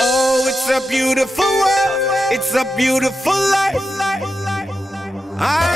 Oh, it's a beautiful world. It's a beautiful life. I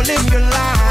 live your life.